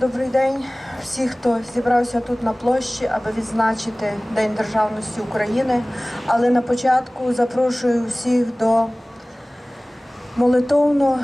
Добрий день всі, хто зібрався тут на площі, аби відзначити День Державності України. Але на початку запрошую всіх до молитовно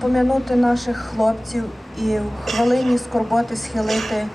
пом'янути наших хлопців і в хвилині скорботи схилити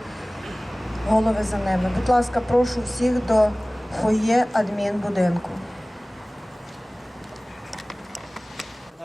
голови за ними. Будь ласка, прошу всіх до фоє адмінбудинку.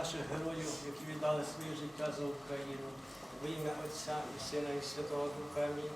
наших героїв, які віддали своє життя за Україну. Во ім'я Отця і Сина і Святого Духа Амінь.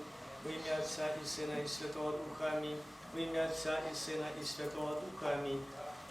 Во ім'я Отця і Сина і Святого Духа Амінь. Во ім'я Отця і Сина і Святого Духа Амінь.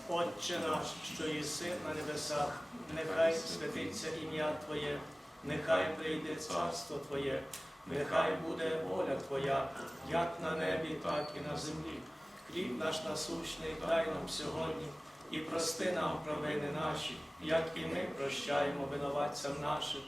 Отче наш, що єси на небесах, нехай святиться ім'я Твоє, нехай прийде царство Твоє, нехай буде воля Твоя, як на небі, так і на землі. Хліб наш насущний дай нам сьогодні, і прости нам провини наші, як і ми прощаємо винуватцям нашим,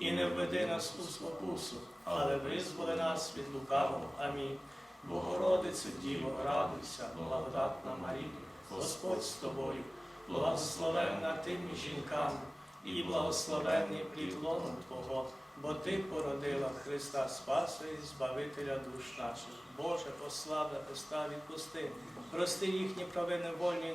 і не введи нас у спокусу, але визволи нас від лукавого. Амінь. Богородицю Діво, радуйся, благодатна Марія, Господь з тобою, благословенна тими жінками, і благословенний плід лону Твого, бо Ти породила Христа Спаса і Збавителя душ наших. Боже, пославля Христа відпусти, прости їхні провини вольні і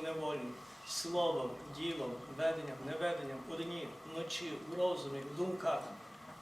невольні, словом, ділом, веденням, неведенням, у дні, вночі, в розумі, в думках.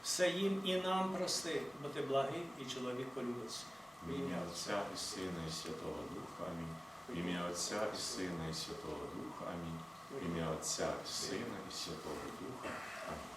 Все їм і нам прости, бо ти благий і чоловіколюбець. В ім'я Отця і Сина і Святого Духа. Амінь. В ім'я Отця і Сина і Святого Духа. Амінь. В ім'я Отця і Сина і Святого Духа. Амінь.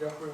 Дякую.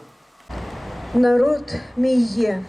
Народ мій є,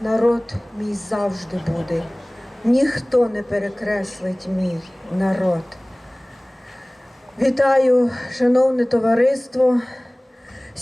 народ мій завжди буде. Ніхто не перекреслить мій народ. Вітаю, шановне товариство.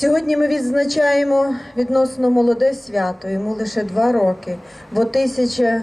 Сьогодні ми відзначаємо відносно молоде свято, йому лише два роки, бо тисяча.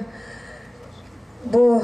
Бо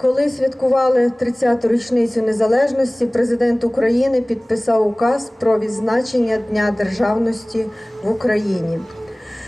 коли святкували 30-ту річницю незалежності, президент України підписав указ про відзначення Дня державності в Україні.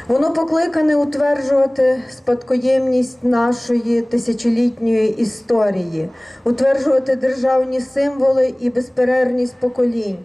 Воно покликане утверджувати спадкоємність нашої тисячолітньої історії, утверджувати державні символи і безперервність поколінь.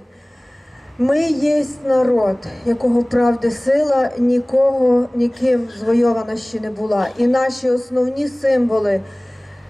Ми єсть народ, якого правди сила нікого ніким звойована ще не була. І наші основні символи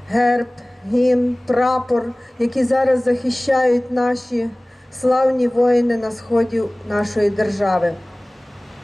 герб, гімн, прапор, які зараз захищають наші славні воїни на сході нашої держави.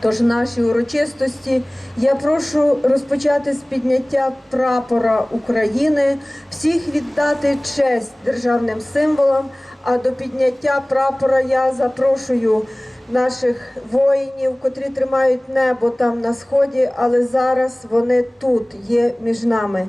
Тож наші урочистості я прошу розпочати з підняття прапора України, всіх віддати честь державним символам. А до підняття прапора я запрошую наших воїнів, котрі тримають небо там на сході, але зараз вони тут є між нами.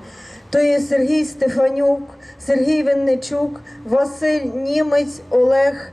То є Сергій Стефанюк, Сергій Винничук, Василь Німець, Олег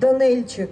Данильчик.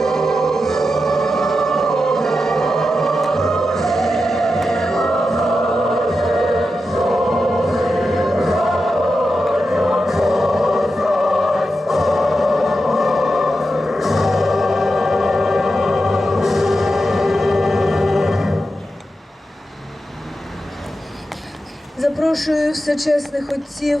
Запрошую всечесних отців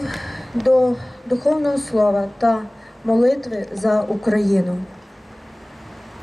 до духовного слова та молитви за Україну.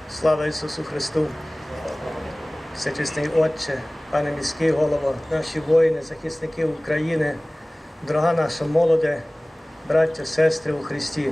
Слава Ісусу Христу! Всечесний Отче, пане міський голово, наші воїни, захисники України, дорога наша молоде, браття, сестри у Христі.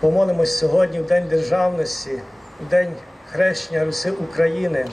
Помолимось сьогодні в День Державності, в День хрещення Руси України,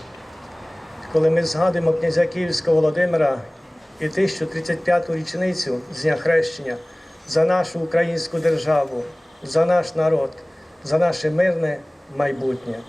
коли ми згадуємо князя Київського Володимира і 1035-ту річницю з Дня хрещення за нашу українську державу, за наш народ, за наше мирне майбутнє.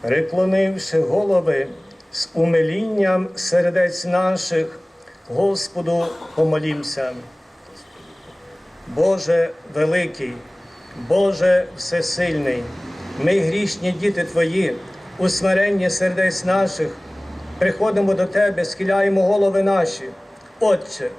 Приклонивши голови з умилінням сердець наших, Господу помолімся. Боже великий, Боже всесильний, ми грішні діти Твої, у смиренні сердець наших, приходимо до Тебе, схиляємо голови наші. Отче,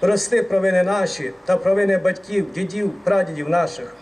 прости провини наші та провини батьків, дідів, прадідів наших.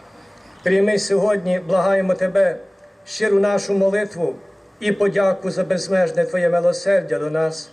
Прийми сьогодні, благаємо Тебе, щиру нашу молитву і подяку за безмежне Твоє милосердя до нас.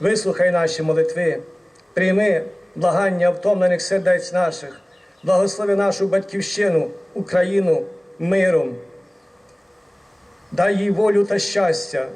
Вислухай наші молитви, прийми благання втомлених сердець наших, благослови нашу батьківщину, Україну миром. Дай їй волю та щастя.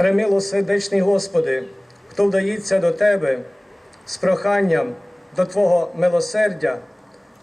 Премилосердечний Господи, хто вдається до Тебе з проханням до Твого милосердя,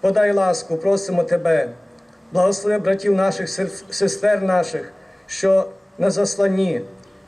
подай ласку, просимо Тебе, благослови братів наших, сестер наших, що на засланні,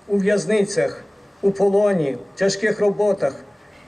у в'язницях, у полоні, тяжких роботах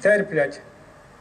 терплять.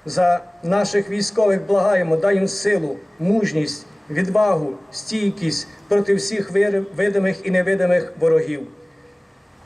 За наших військових благаємо, дай їм силу, мужність, відвагу, стійкість проти всіх видимих і невидимих ворогів.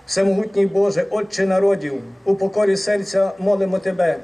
Всемогутній Боже, Отче народів, у покорі серця молимо Тебе.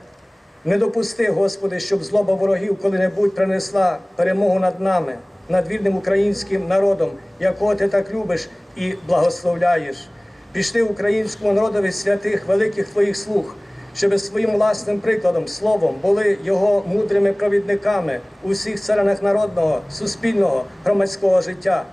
Не допусти, Господи, щоб злоба ворогів коли-небудь принесла перемогу над нами, над вільним українським народом, якого ти так любиш і благословляєш. Пішли українському народові святих великих Твоїх слуг, щоб своїм власним прикладом, словом були його мудрими провідниками у всіх царинах народного, суспільного, громадського життя.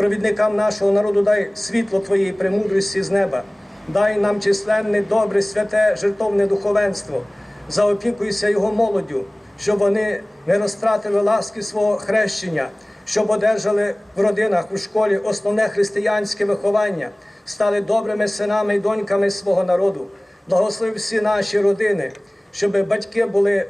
Провідникам нашого народу дай світло Твоєї премудрості з неба, дай нам численне, добре, святе, жертовне духовенство, заопікуйся його молоддю, щоб вони не розтратили ласки свого хрещення, щоб одержали в родинах у школі основне християнське виховання, стали добрими синами і доньками свого народу. Благослови всі наші родини, щоб батьки були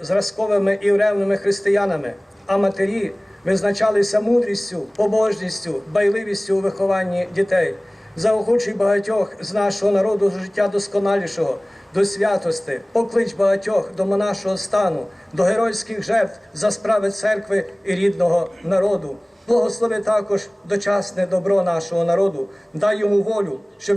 зразковими і ревними християнами, а матері визначалися мудрістю, побожністю, байливістю у вихованні дітей. Заохочуй багатьох з нашого народу життя досконалішого, до святости, поклич багатьох до монашого стану, до геройських жертв за справи церкви і рідного народу. Благослови також дочасне добро нашого народу, дай йому волю, щоб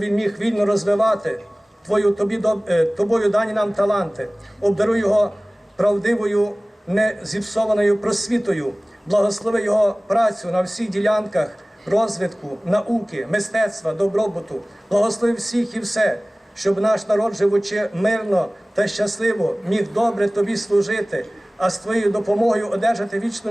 він міг вільно розвивати твою тобі е, тобою дані нам таланти, обдаруй його правдивою, не зіпсованою просвітою, благослови його працю на всіх ділянках розвитку, науки, мистецтва, добробуту, благослови всіх і все, щоб наш народ, живучи мирно та щасливо, міг добре тобі служити, а з твоєю допомогою одержати вічну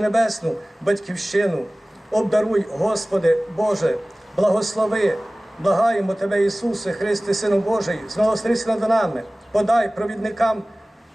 небесну батьківщину. Обдаруй, Господи, Боже, благослови, благаємо Тебе, Ісусе, Христе, Сину Божий, змилострися над нами, подай провідникам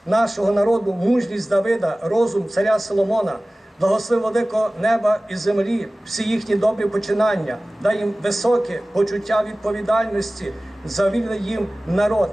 нашого народу мужність Давида, розум царя Соломона, благослови владико неба і землі, всі їхні добрі починання, дай їм високе почуття відповідальності за вільний їм народ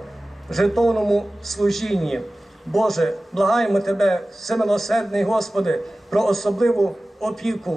в жертовному служінні. Боже, благаємо Тебе, всемилосердний Господи, про особливу опіку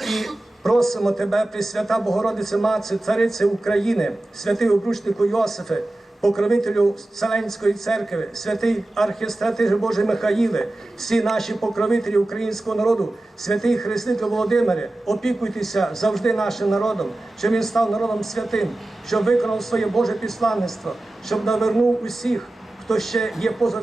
і просимо Тебе, Пресвята Богородице Матце, Царице України, святий обручнику Йосифе, покровителю Вселенської церкви, святий архістратиже Божий Михаїле, всі наші покровителі українського народу, святий Хреститель Володимире, опікуйтеся завжди нашим народом, щоб він став народом святим, щоб виконав своє Боже післанництво, щоб навернув усіх, хто ще є поза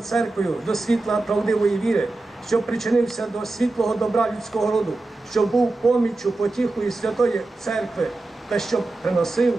церквою до світла правдивої віри, щоб причинився до світлого добра людського роду, щоб був поміччю, потіхою святої церкви, та щоб приносив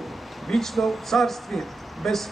вічно в царстві без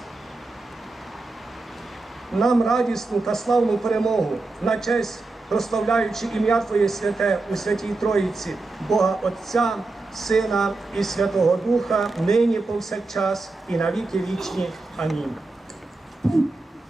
нам радісну та славну перемогу на честь прославляючи ім'я Твоє святе у святій Троїці, Бога Отця, Сина і Святого Духа, нині повсякчас і на віки вічні. Амінь.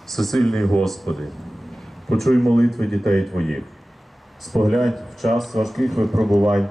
Всесильний Господи, почуй молитви дітей Твоїх, споглянь в час важких випробувань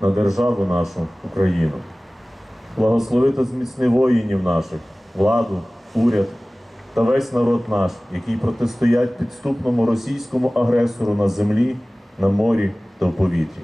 на державу нашу Україну. Благослови та зміцни воїнів наших, владу, уряд та весь народ наш, який протистоять підступному російському агресору на землі, на морі та в повітрі.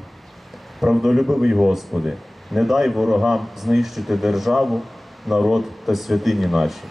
Правдолюбивий Господи, не дай ворогам знищити державу, народ та святині наші.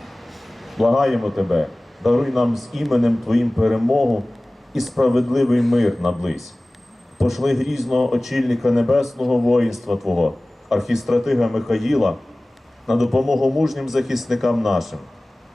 Благаємо Тебе, даруй нам з іменем Твоїм перемогу і справедливий мир наблизь. Пошли грізного очільника небесного воїнства Твого, архістратига Михаїла, на допомогу мужнім захисникам нашим,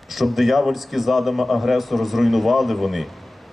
щоб диявольські задуми агресора зруйнували вони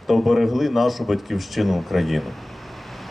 та оберегли нашу батьківщину Україну.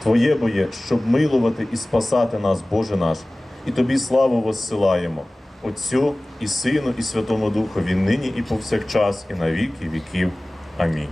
Твоє боє, щоб милувати і спасати нас, Боже наш, і Тобі славу воссилаємо, Отцю і Сину, і Святому Духові, нині і повсякчас, і на віки віків. Амінь.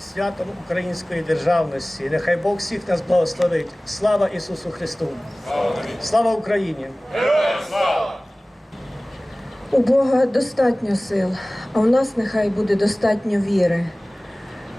Святом української державності. Нехай Бог всіх нас благословить. Слава Ісусу Христу! Слава Україні! У Бога достатньо сил, а у нас нехай буде достатньо віри.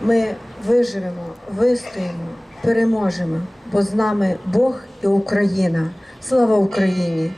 Ми виживемо, вистоїмо, переможемо, бо з нами Бог і Україна. Слава Україні!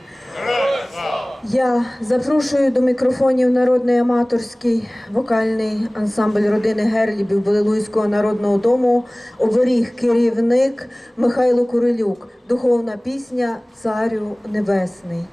Я запрошую до мікрофонів народний аматорський вокальний ансамбль родини Герлібів Белилуйського народного дому оберіг керівник Михайло Курилюк. Духовна пісня Царю Небесний.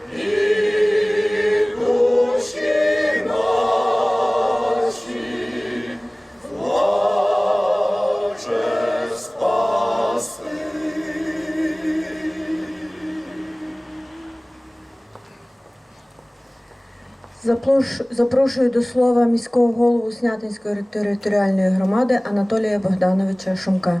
Запрошую до слова міського голову Снятинської територіальної громади Анатолія Богдановича Шумка.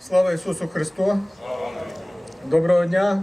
Слава Ісусу Христу! Доброго дня,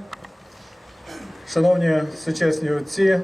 шановні сучасні отці,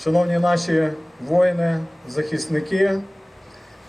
шановні наші воїни, захисники,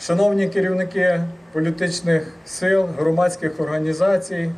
шановні керівники політичних сил, громадських організацій,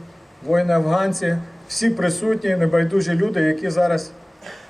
воїни-афганці, всі присутні, небайдужі люди, які зараз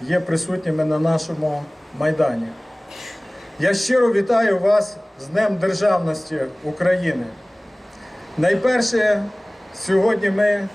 є присутніми на нашому майдані. Я щиро вітаю вас з Днем Державності України. Найперше, сьогодні ми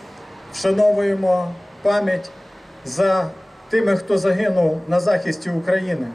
вшановуємо пам'ять за тими, хто загинув на захисті України,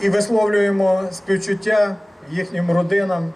і висловлюємо співчуття їхнім родинам,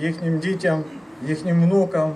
їхнім дітям, їхнім внукам.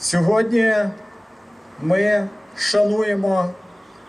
Сьогодні ми шануємо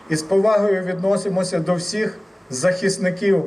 і з повагою відносимося до всіх захисників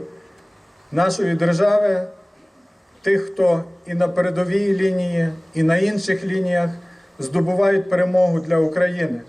нашої держави, тих, хто і на передовій лінії, і на інших лініях здобувають перемогу для України.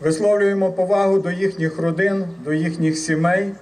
Висловлюємо повагу до їхніх родин, до їхніх сімей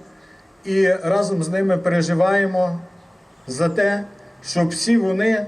і разом з ними переживаємо за те, щоб всі вони,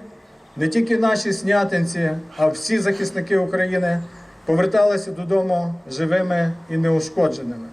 не тільки наші снятинці, а всі захисники України поверталися додому живими і неушкодженими.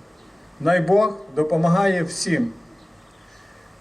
Най Бог допомагає всім.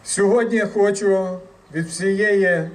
Сьогодні я хочу від всієї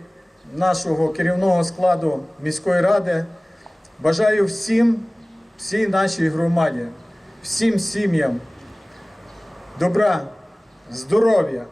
нашого керівного складу міської ради бажаю всім, всій нашій громаді, всім сім'ям добра, здоров'я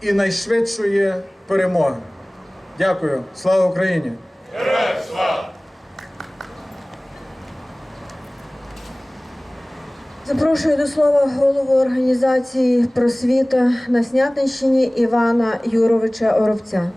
і найшвидшої перемоги. Дякую. Слава Україні! Запрошую до слова голову організації просвіта на Снятинщині Івана Юровича Оровця.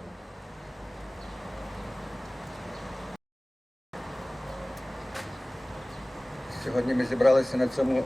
Сьогодні ми зібралися на цьому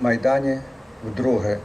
майдані вдруге.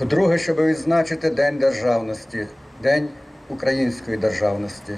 Вдруге, щоб відзначити День державності, День української державності.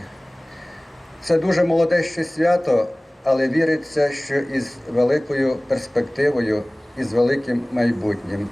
Це дуже молоде ще свято, але віриться, що із великою перспективою і з великим майбутнім.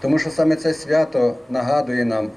Тому що саме це свято нагадує нам,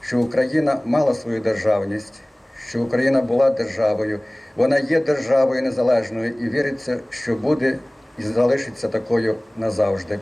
що Україна мала свою державність, що Україна була державою, вона є державою незалежною і віриться, що буде і залишиться такою назавжди.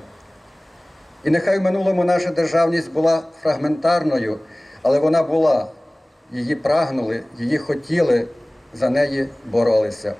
І нехай в минулому наша державність була фрагментарною, але вона була, її прагнули, її хотіли, за неї боролися.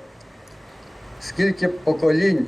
Скільки поколінь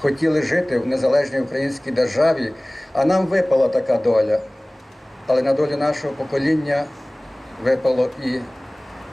хотіли жити в незалежній українській державі, а нам випала така доля. Але на долю нашого покоління випало і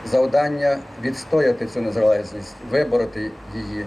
завдання відстояти цю незалежність, вибороти її.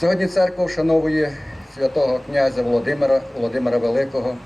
Сьогодні церква вшановує святого князя Володимира, Володимира Великого,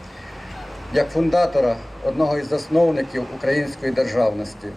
як фундатора одного із засновників української державності.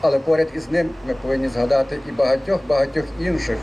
Але поряд із ним ми повинні згадати і багатьох-багатьох інших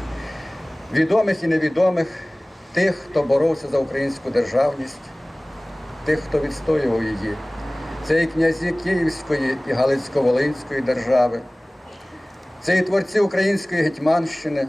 відомих і невідомих, тих, хто боровся за українську державність, тих, хто відстоював її. Це і князі Київської і Галицько-Волинської держави, це і творці української гетьманщини,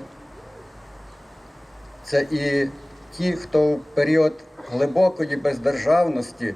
це і ті, хто в період глибокої бездержавності,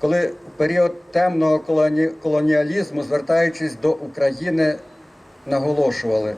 коли в період темного колоніалізму, звертаючись до України, наголошували.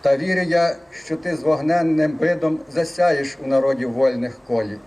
Та вірю я, що ти з вогненним видом засяєш у народі вольних колі.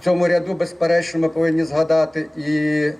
В цьому ряду, безперечно, ми повинні згадати і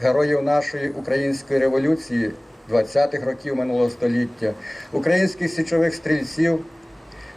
героїв нашої української революції 20-х років минулого століття, українських січових стрільців,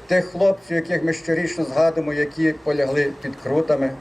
тих хлопців, яких ми щорічно згадуємо, які полягли під крутами.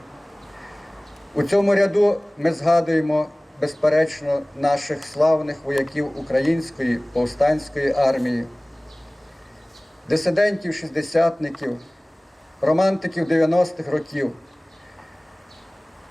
У цьому ряду ми згадуємо, безперечно, наших славних вояків української повстанської армії, дисидентів, шістдесятників, романтиків 90-х років,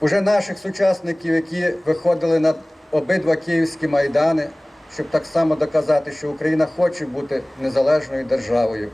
уже наших сучасників, які виходили на обидва київські майдани, щоб так само доказати, що Україна хоче бути незалежною державою.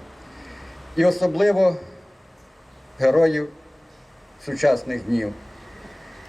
І особливо героїв сучасних днів,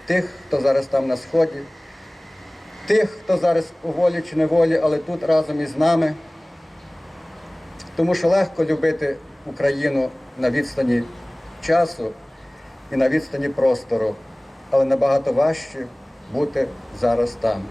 тих, хто зараз там на сході, тих, хто зараз у волі чи неволі, але тут разом із нами. Тому що легко любити Україну на відстані часу і на відстані простору, але набагато важче бути зараз там.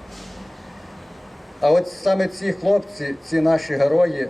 А от саме ці хлопці, ці наші герої,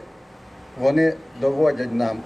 вони доводять нам,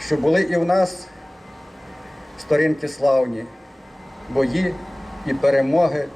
що були і в нас сторінки славні, бої і перемоги.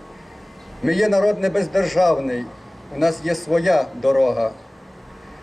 Ми є народ не бездержавний, у нас є своя дорога.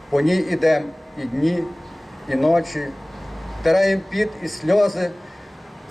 По ній ідемо і дні, і ночі, тираємо піт і сльози.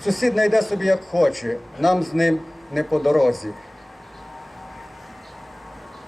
Сусід найде собі як хоче, нам з ним не по дорозі.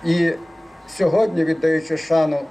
І сьогодні, віддаючи шану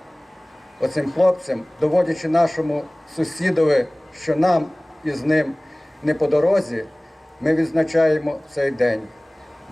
оцим хлопцям, доводячи нашому сусідові, що нам із ним не по дорозі, ми відзначаємо цей день.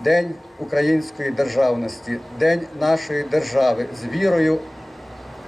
День української державності, День нашої держави з вірою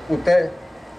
у те,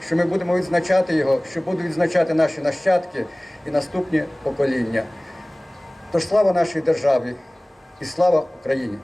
що ми будемо відзначати його, що будуть відзначати наші нащадки і наступні покоління. Тож слава нашій державі і слава Україні!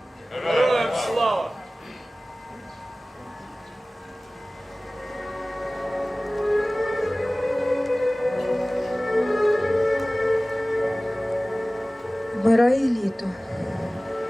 Вмирає літо,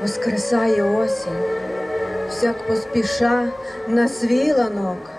воскресає осінь, всяк поспіша на свій ланок,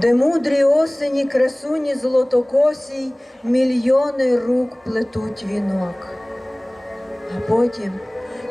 де мудрі осені красуні золотокосій мільйони рук плетуть вінок. А потім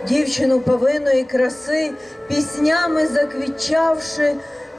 дівчину повинної краси, піснями заквічавши,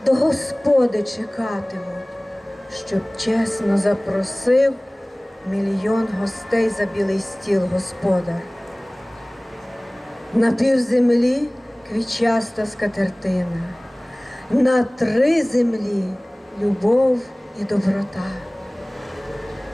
до Господи чекатимуть, щоб чесно запросив мільйон гостей за білий стіл господар. На пів землі квічаста скатертина, на три землі любов і доброта.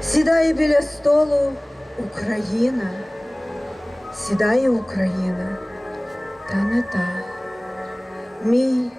Сідає біля столу Україна, сідає Україна, та не та. Мій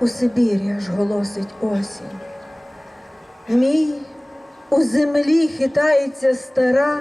у Сибірі аж голосить осінь. Мій у землі хитається стара,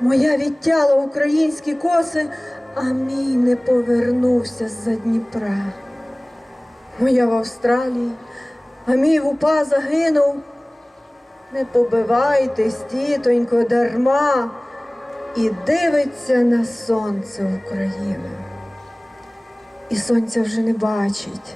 моя відтяла українські коси, а мій не повернувся з-за Дніпра. Моя в Австралії, а мій в упа загинув. Не побивайтесь, тітонько, дарма, і дивиться на сонце Україна. І сонця вже не бачить,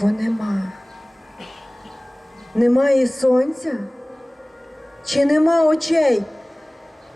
бо нема. Немає сонця? Чи нема очей?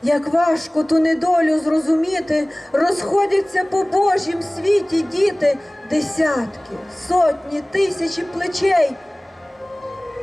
Як важко ту недолю зрозуміти, розходяться по Божім світі діти, десятки, сотні, тисячі плечей.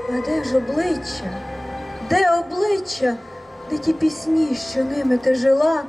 А де ж обличчя? Де обличчя, де ті пісні, що ними ти жила?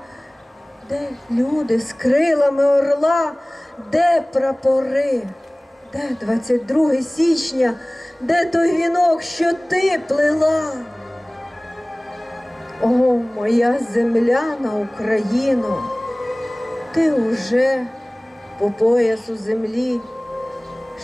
Де люди з крилами орла, де прапори? Де 22 січня, де той вінок, що ти плела? О, моя земляна Україно, ти уже по поясу землі,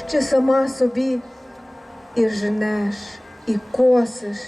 ще сама собі і жнеш, і косиш,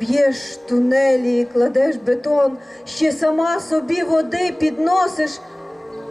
б'єш тунелі, і кладеш бетон, ще сама собі води підносиш,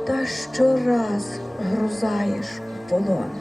та щораз грузаєш у полон.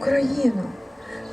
Україно,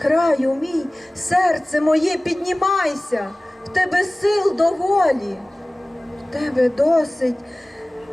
краю мій, серце моє, піднімайся, в тебе сил доволі, в тебе досить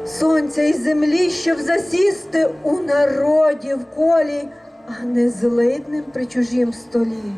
сонця і землі, щоб засісти у народі в колі, а не злидним при чужім столі.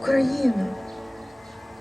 Україно,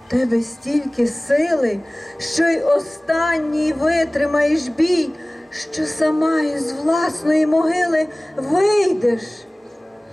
в тебе стільки сили, що й останній витримаєш бій, що сама із власної могили вийдеш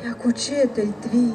як учитель твій.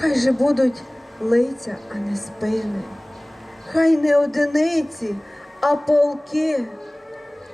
Хай же будуть лиця, а не спини, хай не одиниці, а полки.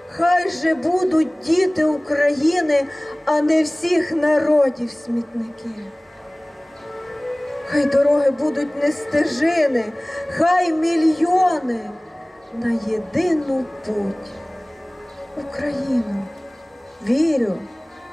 Хай же будуть діти України, а не всіх народів смітники. Хай дороги будуть не стежини, хай мільйони на єдину путь. Україну, вірю,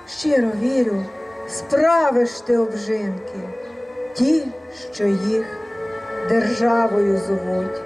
щиро вірю, справиш ти обжинки, ті, що їх державою зовуть.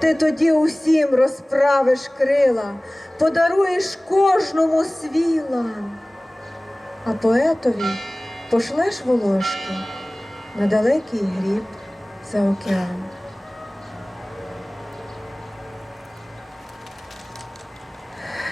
Ти тоді усім розправиш крила, подаруєш кожному свій лан, а поетові пошлеш волошки на далекий гріб за океан.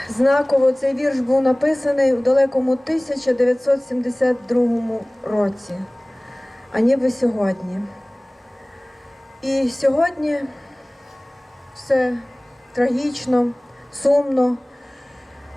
Знаково цей вірш був написаний у далекому 1972 році, а ніби сьогодні. І сьогодні все трагічно, сумно,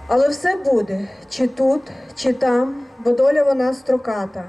але все буде чи тут, чи там, бо доля вона строката.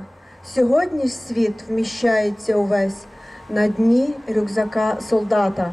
Сьогодні світ вміщається увесь на дні рюкзака солдата.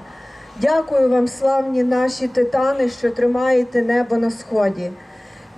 Дякую вам, славні наші титани, що тримаєте небо на сході.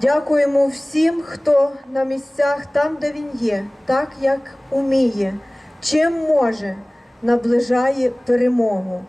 Дякуємо всім, хто на місцях там, де він є, так як уміє, чим може, наближає перемогу.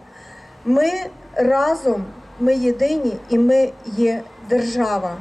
Ми разом, ми єдині і ми є держава.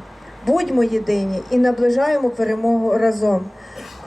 Будьмо єдині і наближаємо перемогу разом.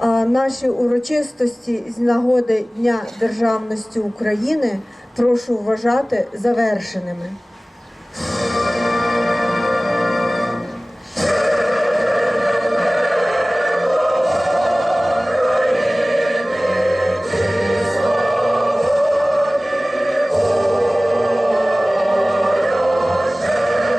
А наші урочистості з нагоди Дня Державності України прошу вважати завершеними.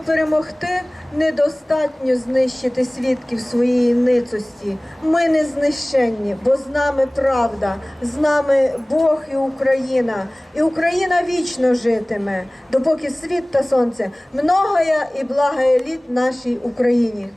Перемогти, недостатньо знищити свідків своєї ницості. Ми не знищенні, бо з нами правда, з нами Бог і Україна. І Україна вічно житиме, допоки світ та сонце многая і благає літ нашій Україні.